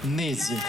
Nézzük.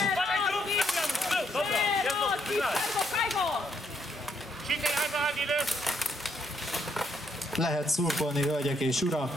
Lehet szurkolni, hölgyek és urak.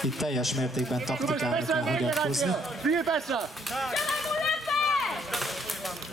Itt teljes mértékben taktikának kell hagyatkozni. Viel besser!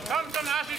Komm schon, Aschi,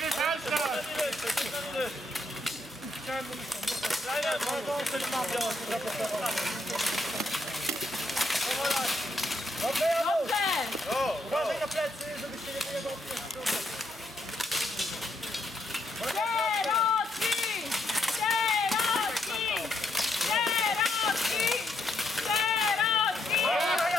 Uważaj na plecy, żebyście nie wyjechał.